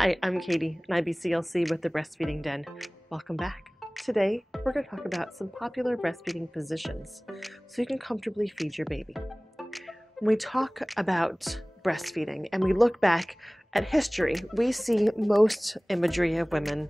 Hi, I'm Katy, an IBCLC with the Breastfeeding Den. Welcome back. Today, we're going to talk about some popular breastfeeding positions so you can comfortably feed your baby. When we talk about breastfeeding and we look back at history, we see most imagery of women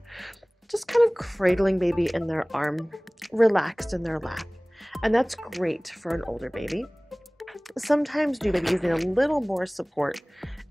just kind of cradling baby in their arm, relaxed in their lap. And that's great for an older baby. Sometimes new babies need a little more support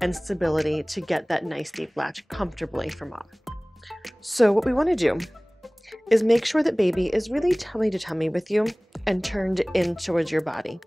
and stability to get that nice deep latch comfortably for mom. So what we want to do is make sure that baby is really tummy to tummy with you and turned in towards your body.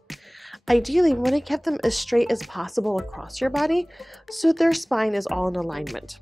Ideally, we want to get them as straight as possible across your body so their spine is all in alignment.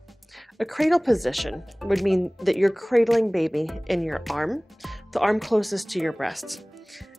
A cradle position would mean that you're cradling baby in your arm, the arm closest to your breast.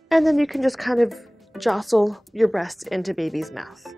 And then you can just kind of jostle your breast into baby's mouth.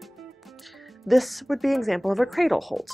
This would be an example of a cradle hold.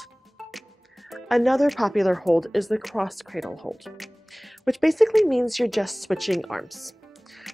Another popular hold is the cross cradle hold, which basically means you're just switching arms.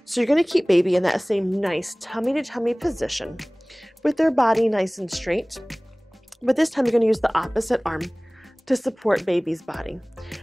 So you're going to keep baby in that same nice tummy to tummy position with their body nice and straight. But this time you're going to use the opposite arm to support baby's body.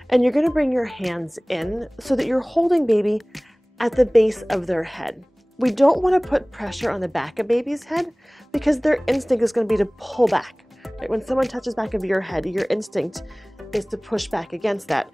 And you're going to bring your hands in so that you're holding baby at the base of their head. We don't want to put pressure on the back of baby's head because their instinct is going to be to pull back. Right? When someone touches back of your head, your instinct is to push back against that.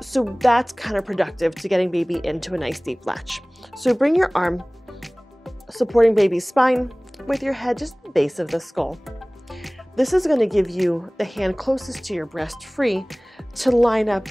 So that's counterproductive to getting baby into a nice deep latch. So bring your arm supporting baby's spine with your head just the base of the skull. This is going to give you the hand closest to your breast free to line up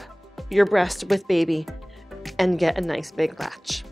your breast with baby and get a nice big latch.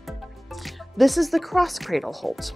This is the cross cradle hold.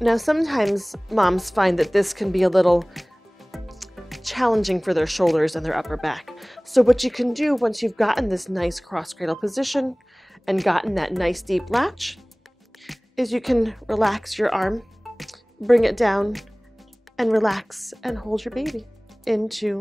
Now, sometimes moms find that this can be a little challenging for their shoulders and their upper back. So what you can do once you've gotten this nice cross cradle position and gotten that nice deep latch is you can relax your arm, bring it down, and relax and hold your baby into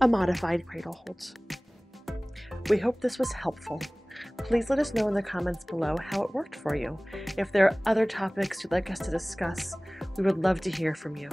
a modified cradle hold. We hope this was helpful. Please let us know in the comments below how it worked for you. If there are other topics you'd like us to discuss, we would love to hear from you.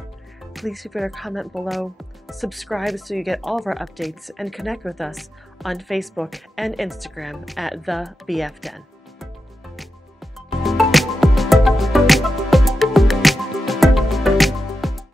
Please feel free to comment below, subscribe so you get all of our updates, and connect with us on Facebook and Instagram at The BF Den.